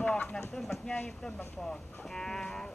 กอกนั่นต้นบักใหญ่ต้นบักกอกครับ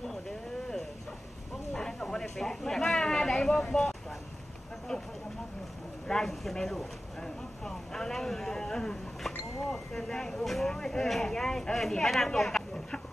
หูเด้อบ่หูนะเขาบ่ได้ไปเที่ยวมาไหนบ่บ่ได้ใช่ไหมลูก เอาได้อยู่โอ้เกินได้โอ้ยเออยายเออนี่มานั่งตรงกัน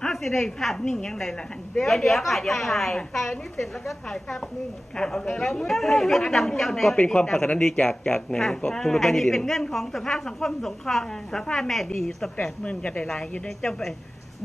เฮาสิได้ภาพนิ่งยังไดล่ะหั่นเดี๋ยวเดี๋ยวค่ะเดี๋ยวถ่าย ถ่ายนี่เสร็จแล้วก็ถ่ายภาพนิ่งค่ะแล้วมือเป็นจำเจ้าแก็เป็นความปรารถนาดีจากจากไหนค่ะก็ทุนอัแม่นนินี้ดินเป็นเงินของสภาสังคมสงเคราะห์สภาแม่ดีสแปดหมื่นก็ได้หลายอยู่ได้เจ้าไป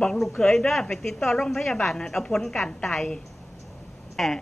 บอกลูกเขยเด้อไปติดต่อโรงพยาบาลน่ะเอาผลการตายแอบ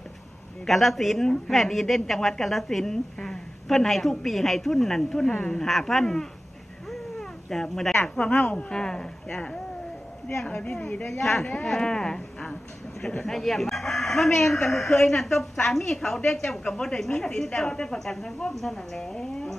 กาลสินธุ์แม่ดีเด่นจังหวัดกาลสินธุ์เพิ่นให้ทุกปีให้ทุนนั่นทุนหาพันจะมือใดจากพวกเฮาจ้ะ เรียกเอาดีๆได้ย่าค่ะเด้ออ่ามาเยี่ยมมาแม่นกับลูกเคยนั่นตบสามีเขาได้เจ้ากับบ่ได้มีสิทธิ์แล้วแต่ประกันสังคมเท่านั้นแหละอื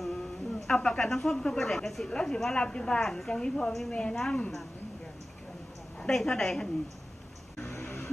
มเอาประกันสังคมเขาบ่ได้กสิแล้วสิมารับอยู่บ้านจังมีพ่อมีแม่นำได้เท่าใดหั่นนี่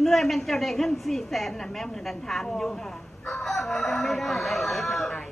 เหนื่อยแม่นเจ้าได้เงิน400,000น่ะแม่มือดันทามอยู่ยังไม่ได้ ได้ได้ทางใดต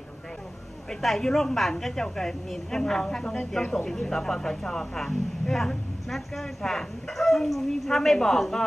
้อง ได้ไปตายอยู่โรงพยาบาลก็เจ้าก็มีเงินหาพันต้องได้เดียต้อวงส่งที่สปสชค่ะเออนัดก็เขียนถ้าไม่บอกก็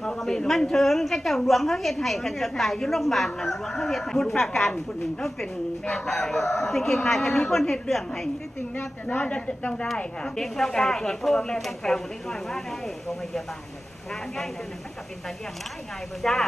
เขาก็ไม่รู้มันถึงก็เจ้าหลวงเขาเฮ็ดให้กันจะตายอยู่โรงพยาบาลนั่นหลวงเขาเฮ็ดให้พุทธาการผู้นี้ก็เป็นแม่ตายสิเก่งน่าจะมีคนเฮ็ดเรื่องให้ที่จริงน่าจะน้ได้องจะต้องได้ค่ะเด็กต้องได้เด็กพวกแม่ต้องแปลได้ก่อนว่าได้โรงพยาบาลงานง่ายตัวนึงมันก็เป็นตาเลี้ยงง่ายง่ายเบิ่งจ้า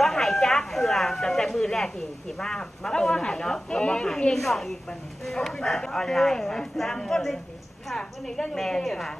ว่าหายจ้าเกลือแต่แต่มือแรกที่ที่มามาเบิ่งเนาะว่าหายเองดอกอีกบัดนี้ออนไลน์ค่ะสามคนเลยค่ะคนนี้ก็อยู่แม่ที่ค่ะ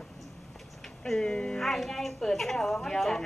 เออไอ้ไงเปิดแล้วว่ามันจัน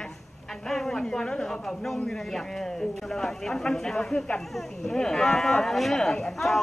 อันแม่หมดก่อนแล้วเอาเขานุ่มเหยียบปูระวังมันมันสิบ่คือกันทุกปีก็ก็เอออันเก่า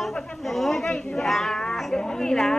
โอ้ยได้ยาเดี๋ยวนี้ล่ะ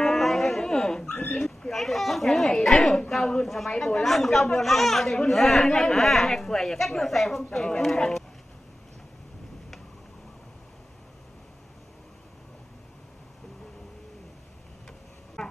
เก่ารุ่นสมัยโบราณเก่าโบราณมาได้รุ่นรุ่นแรแรกกแม่แม่กล้วยอยากจักอยู่ใส่ห้องเก็บกัน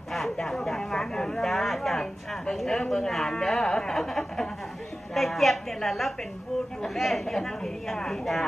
จ้าจ้าจ้าจ้าจ้าเบิ่ งเด้อเบิ่งหลานเด้อได้เจ็บเนี่ยล่ะแล้วเป็นผู้ดูแลอยู่นั่นนี่อย่างนี้จ้า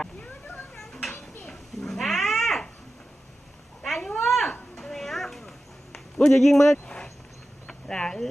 ตาตาอยู่โอ้ยจะยิงมาตาเอ้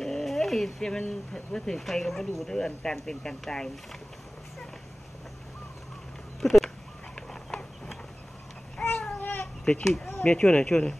ยจะมันว่าถือใครก็มาดูเรื่องการเป็นการตายเดี๋ยวชี้แม่ช่วยหน่อยช่วยหน่อย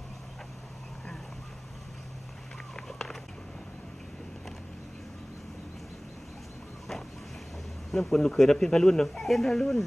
น้ำฝนลูกเขยรับพินพารุ่นเนาะเพียนทะรุ่น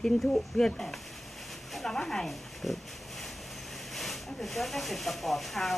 พินทุเพียนเรามาให้ก็คือก็ได้เป็นประกอบข่าว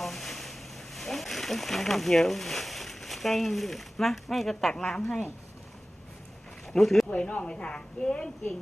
เฮียใกล้ยังดิมาแม่จะตักน้ำให้หนูถือป่วยน้องไปทาเก่งจริง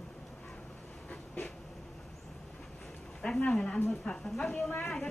ตักน้ำให้น้ำมือผักมาบิวมาจะ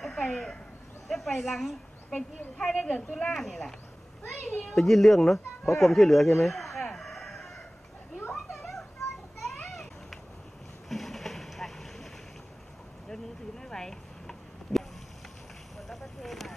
จะไปจะไปหลัง ไปที่ไทยในเดือนตุลานี่แหละไปยื่นเรื่องเนาะขอความช่วยเหลือใช่ไหมค่ะเดี๋ยวหนูถือไม่ไหวหมดแล้วก็เทมา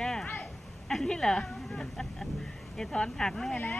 จ้า อันนี้เหรออย่าถอนผักแม่นะ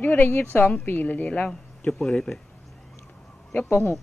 อยู่ได้ยี่สิบสองปีเลยเดีเราจะเปิดอะไรไปเจ้าปหก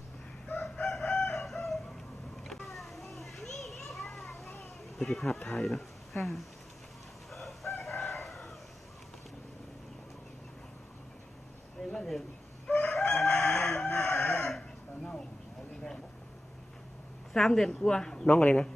ปฏิภาพไทยนะค่ะสามเดือนกลัวาน้องอะไรนะ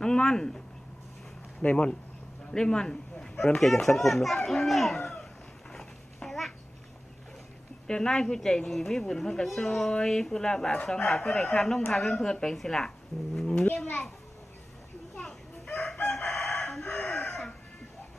น้องม่อน ไดมอนด์เลมอนน้ำใจอย่างสังคมเนาะเดี๋ยวนายผู้ใจดีมีบุญเพิ่นก็ซอยผู้ละบาทสองบาทผู้ใดค่านมค่าเป็นเพิ่นไปจังสิละ เกมอะไรไม่ใช่วันที่หนึ่งค่ะ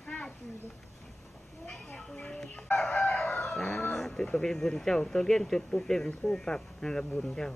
ห้าปีดิ สาธุก็เป็นบุญเจ้า ตัวเรียนจบปุ๊บได้เป็นครู่ปรับนั่นละบุญเจ้า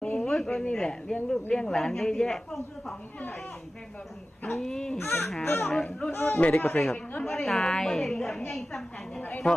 โอ้ยก็นี่แหละเลี้ยงลูกเลี้ยงหลานเยอะแยะพงซื้อของนี้ขึ้นหน่อยแม่บอกนี่นี่ปัญหาอะไรแม่เด็กประเภทครับตายเหลือมใหญ่ซ้ำกันเนี่ยเพราะ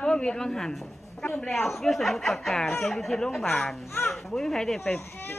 โควิดวังหันลืมแล้วอยู่สมุทรปราการใช้อยู่ที่โรงพยาบาลบุ้ยใครได้ไป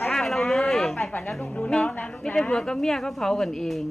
อ้างเราเลยไปก่อนแล้วลูกดูมีน้องนะลูกมีแต่ผัวกับเมียเขาเผากันเอง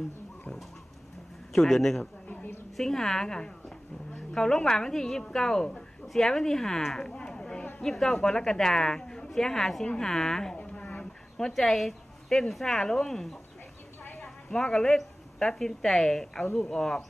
ช่วงเดือนนี้ครับ สิงหาค่ะ เขาโรงพยาบาลวันที่ยี่สิบเก้าเสียวันที่ห้ายี่สิบเก้ากรกฎาเสียหาสิงหา หัวใจเต้นซ่าลงหมอก็เลยตัดสินใจเอาลูกออก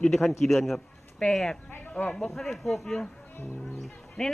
อยู่ในคันกี่เดือนครับแปดออกบอกเขาได้ครบอยู่อืม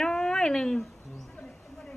น้อยๆหนึ่ง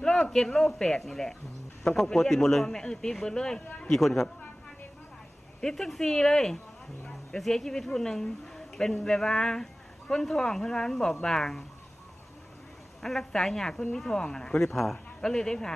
โลเก็ดโลแปดนี่แหละต้องครอบครัวติดหมดเลย พ่อแม่เออติดเบิดเลย กี่คนครับ ติดทั้งสี่เลย ก็เสียชีวิตทุนหนึ่งเป็นแบบว่าคนท้องเพิ่นว่ามันบอบบางอันรักษายากคนมีท้องอะนะก็เลยพาก็เลยได้ผ่า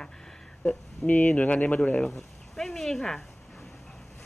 เอ่อมีหน่วยงานไหนมาดูแลบ้างครับไม่มีค่ะ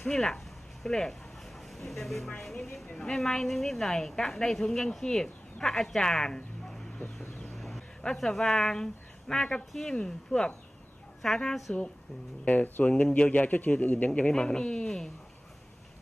นี่แหละก็แรกไม่ไม่นิดๆหน่อยก็ได้ถุงยังชีพพระอาจารย์ วัดสว่างมากับทีมพวกสาธารณสุข แต่ส่วนเงินเยียวยาชดเชยอื่นยังยังไม่มาเนาะมี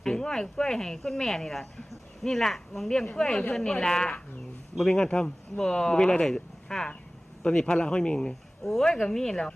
ให้ง่อยกล้วยให้คุณแม่นี่ล่ะนี่ล่ะมองเลี้ยงกล้วยให้เพิ่นนี่ล่ะอืมไม่มีงานทบ่ำไม่มีรายได้ค่ะ ตอนนี้ภาระห้อยเมงเนี่ยโอ้ยก็มีแล้ว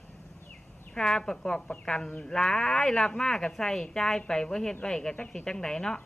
ค่าประกอบประกันหลายรับมากก็ใส่จ่ายไปบ่เฮ็ดไว้ก็จักสิจังไดเนาะ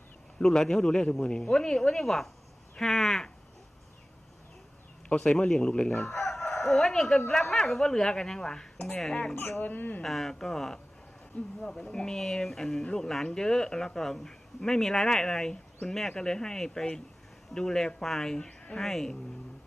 ลูกหลานที่เขาดูแลทุกมือนี่โอ้นี่โอ้นี่บ่ห้าเอาใส่มาเลี้ยงลูกเลี้ยงหลานโอ้นี่ก็รับมากก็บ่เหลือกันยังวะแม่ยากจน ตาก็อื มบอกไปแล้วมีอันลูกหลานเยอะแล้วก็ไม่มีรายได้อะไร คุณแม่ก็เลยให้ไปดูแลควายให้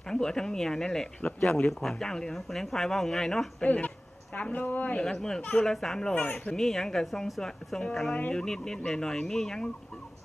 ทั้งผัวทั้งเมียนั่นแหละรับจ้างเลี้ยงควารัยบจ้างเลี้ยงคุณเลี้ยงควายว่าง่ายเนาะเป็นอย่างสามร้อยเดือนละหมื่นคู่ละสามร้อยมีหยังกับส่งส่วนส่งกันโอ้ยอยู่นิดนิดหน่อยหน่อยๆมีหยัง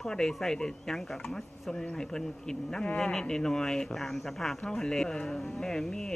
พ่อได้ใส่ได้หยังกับมาส่งให้เพิ่นกินน้ำนิดนิดหน่อยหน่อยๆตามสภาพเท่าหันเลยเออแม่มี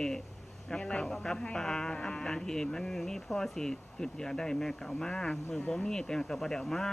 กับเขาวกับปลาอับดานทีมันมีพ่อสิจุดเดียวได้แม่เก่ามามือบ่มีแกก็บ่เดี๋ยวมา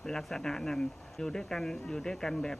เป็นลักษณะนั้นอยู่ด้วยกันอยู่ด้วยกันแบบ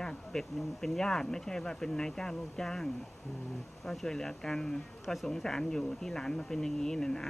ญาติเป็ดเป็นญาติไม่ใช่ว่าเป็นนายจ้างลูกจ้างอืมก็ช่วยเหลือกันก็สงสารอยู่ที่หลานมาเป็นอย่างนี้น่ะนะ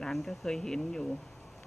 หลานก็เคยเห็นอยู่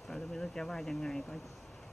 ก็ไม่รู้จะว่ายังไงก็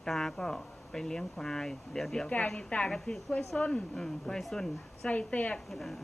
ตาก็ไปเลี้ยงควาย เดี๋ยวปีเดี๋ยวกายนี่ตาก็ถือกล้วยส้นอืมควายส้น ใส่แตกอ่า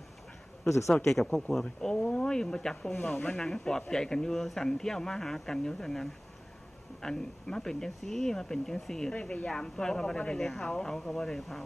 รู้สึกเศร้าใจกับครอบครัวไหมโอ้ยมาจับพงเมามานั่งปลอบใจกันอยู่สันเที่ยวมาหากันอยู่สันนั้นอันมาเป็นจังซี่มาเป็นจังซี่ได้ไปยามพ่อเขาเขาก็ไม่บ่ได้ได้ไปไปเผาเผาเขาไม่ได้เผา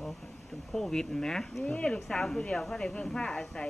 จนโควิดแหมนี่ลูกสาวผู้เดียวเขาได้เพิ่งผ้าอาศัย